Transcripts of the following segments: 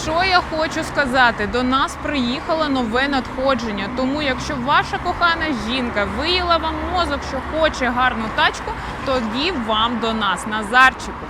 Що я хочу сказати? До нас приїхало нове надходження. Тому, якщо ваша кохана жінка виїла вам мозок, що хоче гарну тачку, тоді вам до нас, Назарчику.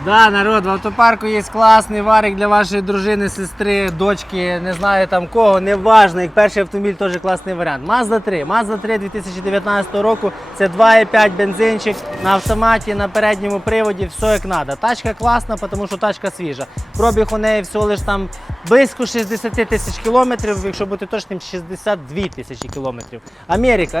Да, народ, в автопарку є класний варик для вашої дружини, сестри, дочки, не знаю там кого, неважно. Як перший автомобіль теж класний варіант. Mazda 3. Mazda 3 2019 року. Це 2,5 бензинчик на автоматі, на передньому приводі, все як треба. Тачка класна, тому що тачка свіжа. Пробіг у неї всього лиш там близько 60 тисяч кілометрів, якщо бути точним, 62 тисячі кілометрів. Америка,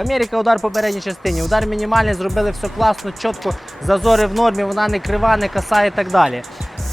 Америка, удар по передній частині. Удар мінімальний, зробили все класно, чітко, зазори в нормі, вона не крива, не касає і так далі.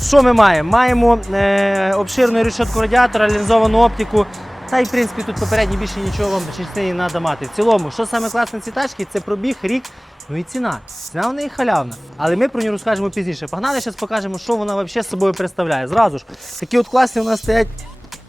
Що ми маємо? Маємо е, обширну решетку радіатора, лінзовану оптику. Та й в принципі тут попередньо більше нічого вам не треба мати. В цілому, що саме класне в цій тачці, це пробіг, рік, ну і ціна. Ціна в неї халявна. Але ми про нього розкажемо пізніше. Погнали, зараз покажемо, що вона взагалі з собою представляє. Зразу ж, такі от класні у нас стоять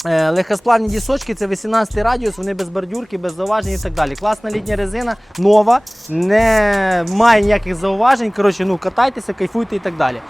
Е, Легкосплавні дісочки, це 18 радіус, вони без бордюрки, без зауважень і так далі. Класна літня резина, нова, не має ніяких зауважень. Коротше, ну катайтеся, кайфуйте і так далі.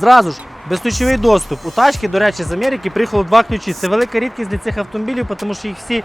Зразу ж, безключовий доступ. У тачки, до речі, з Америки приїхало два ключі. Це велика рідкість для цих автомобілів, тому що їх всі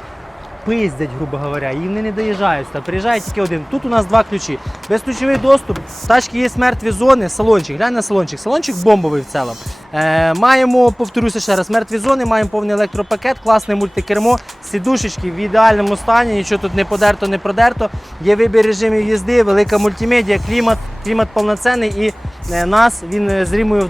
пиздять, грубо говоря, і вони не доїжджають. Та приїжджає тільки один. Тут у нас два ключі. Безключовий доступ, У тачки є мертві зони, салончик. Глянь на салончик. Салончик бомбовий в цілому. Е, маємо, повторюся ще раз, мертві зони, маємо повний електропакет, класне мультикермо, сідушечки в ідеальному стані, нічого тут не подерто, не продерто. Є вибір режимів їзди, велика мультимедіа, клімат, клімат повноцінний і е, нас він е, з Рімою в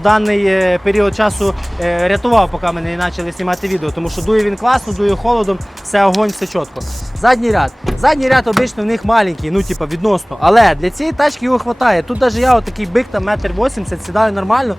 даний період часу рятував, поки ми не почали знімати відео, тому що дує він класно, дує холодом, все огонь, все чітко. Задній ряд. Задній ряд обично в них маленький, ну типа відносно. Але для цієї тачки його вистачає. Тут навіть я отакий бик там метр вісімдесят, сідаю нормально.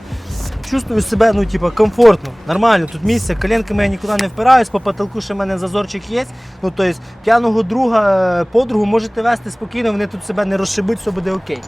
Чувствую себе, ну, типа, комфортно, нормально, тут місце, коленками я нікуди не впираюсь, по потолку ще в мене зазорчик є. Ну, тобто, п'яного друга, е, подругу можете вести спокійно, вони тут себе не розшибуть, все буде окей.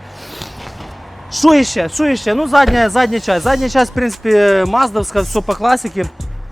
Що іще? Що іще? Ну, задня, задня часть. Задня часть, в принципі, маздовська, все по класіки.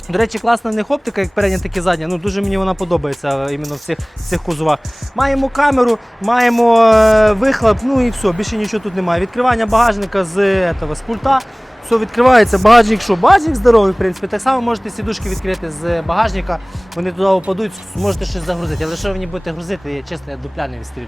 До речі, класна в них оптика, як передня, так і задня. Ну, дуже мені вона подобається е, іменно в цих, цих кузовах. Маємо камеру, маємо е, вихлоп, ну і все, більше нічого тут немає. Відкривання багажника з, этого, з пульта. Все відкривається, багажник що? Багажник здоровий, в принципі. Так само можете сідушки відкрити з багажника, вони туди впадуть, зможете щось загрузити. Але що ви мені будете грузити, я чесно, я дупля не відстрілю.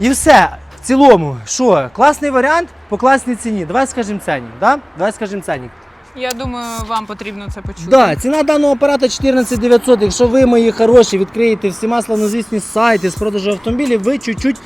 І все. В цілому, що, класний варіант по класній ціні. Давай скажемо ценник, да? Давай скажемо ценник. Я думаю, вам потрібно це почути. Да, ціна даного апарата 14 900. Якщо ви, мої хороші, відкриєте всі всіма славнозвісні сайти з продажу автомобілів, ви чуть-чуть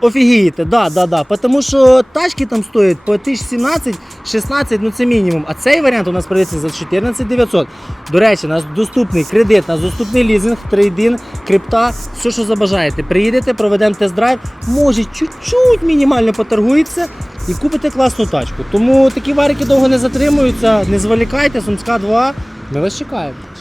офігієте. Да, да, да. Тому що тачки там стоять по 1017-16, ну це мінімум. А цей варіант у нас продається за 14 900. До речі, у нас доступний кредит, у нас доступний лізинг, трейдин, крипта, все, що забажаєте. Приїдете, проведемо тест-драйв, може чуть-чуть мінімально поторгується і купите класну тачку. Тому такі варики довго не затримуються, не зволікайте, Сумська 2. Ми вас чекаємо.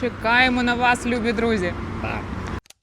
Чекаємо на вас, любі друзі. Так.